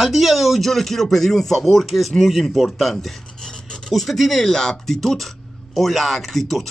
Al día de hoy yo le quiero pedir un favor que es muy importante. ¿Usted tiene la aptitud o la actitud?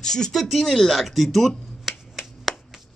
Si usted tiene la actitud,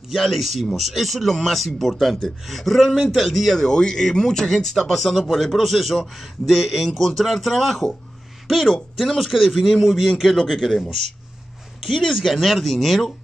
ya le hicimos. Eso es lo más importante. Realmente al día de hoy eh, mucha gente está pasando por el proceso de encontrar trabajo. Pero tenemos que definir muy bien qué es lo que queremos. ¿Quieres ganar dinero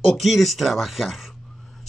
o quieres trabajar?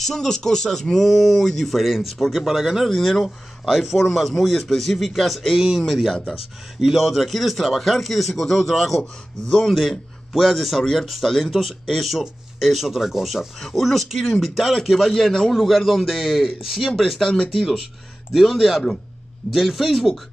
Son dos cosas muy diferentes, porque para ganar dinero hay formas muy específicas e inmediatas. Y la otra, ¿quieres trabajar? ¿Quieres encontrar un trabajo donde puedas desarrollar tus talentos? Eso es otra cosa. Hoy los quiero invitar a que vayan a un lugar donde siempre están metidos. ¿De dónde hablo? Del Facebook.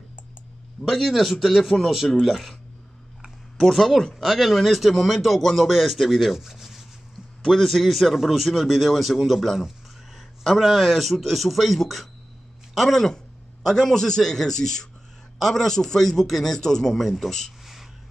Vayan a su teléfono celular. Por favor, háganlo en este momento o cuando vea este video puede seguirse reproduciendo el video en segundo plano. Abra eh, su, eh, su, Facebook. Ábralo. Hagamos ese ejercicio. Abra su Facebook en estos momentos.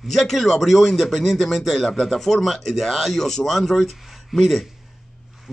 Ya que lo abrió independientemente de la plataforma de iOS o Android, mire,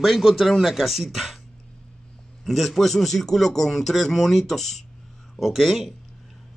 va a encontrar una casita. Después un círculo con tres monitos. ¿Ok?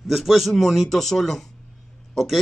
Después un monito solo. ¿Ok?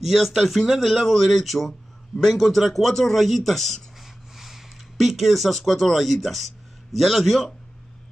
Y hasta el final del lado derecho va a encontrar cuatro rayitas. Pique esas cuatro rayitas. ¿Ya las vio?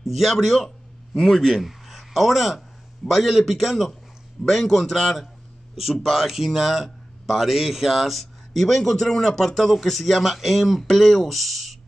¿Ya abrió? Muy bien. Ahora, váyale picando. Va a encontrar su página, parejas, y va a encontrar un apartado que se llama empleos.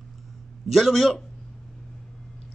¿Ya lo vio?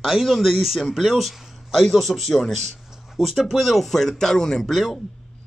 Ahí donde dice empleos, hay dos opciones. Usted puede ofertar un empleo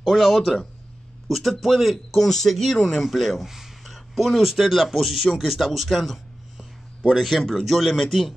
o la otra. Usted puede conseguir un empleo pone usted la posición que está buscando. Por ejemplo, yo le metí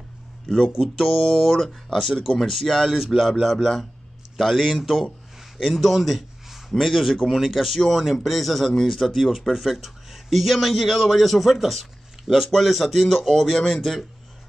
locutor, hacer comerciales, bla, bla, bla, talento. ¿En dónde? Medios de comunicación, empresas, administrativos, perfecto. Y ya me han llegado varias ofertas, las cuales atiendo obviamente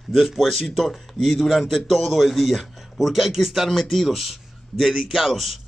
despuesito y durante todo el día, porque hay que estar metidos, dedicados.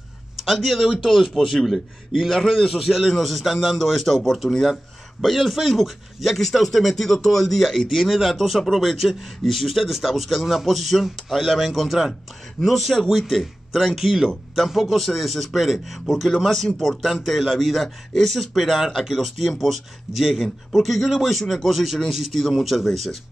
Al día de hoy todo es posible y las redes sociales nos están dando esta oportunidad Vaya al Facebook, ya que está usted metido todo el día y tiene datos, aproveche y si usted está buscando una posición, ahí la va a encontrar. No se agüite, tranquilo, tampoco se desespere, porque lo más importante de la vida es esperar a que los tiempos lleguen. Porque yo le voy a decir una cosa y se lo he insistido muchas veces.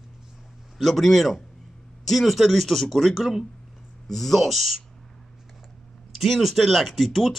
Lo primero, ¿tiene usted listo su currículum? Dos, ¿tiene usted la actitud?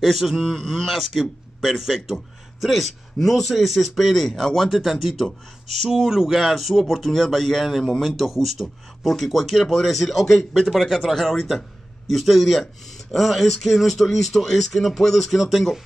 Eso es más que perfecto. Tres, no se desespere, aguante tantito. Su lugar, su oportunidad va a llegar en el momento justo. Porque cualquiera podría decir, ok, vete para acá a trabajar ahorita. Y usted diría, ah, es que no estoy listo, es que no puedo, es que no tengo.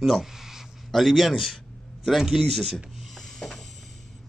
No, aliviánese, tranquilícese.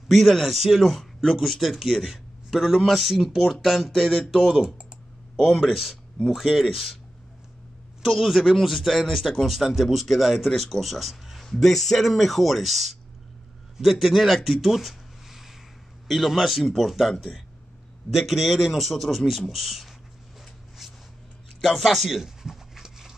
Pídale al cielo lo que usted quiere. Pero lo más importante de todo, hombres, mujeres, todos debemos estar en esta constante búsqueda de tres cosas de ser mejores, de tener actitud y lo más importante, de creer en nosotros mismos. Tan fácil,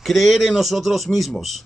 creer en nosotros mismos,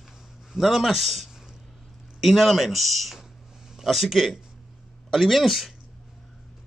nada más y nada menos. Así que, aliviénense,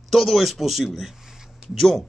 todo es posible. Yo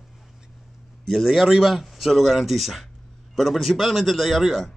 y el de ahí arriba se lo garantiza, pero principalmente el de ahí arriba,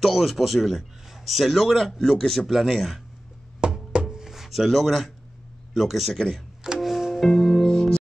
todo es posible se logra lo que se planea. Se logra lo que se cree.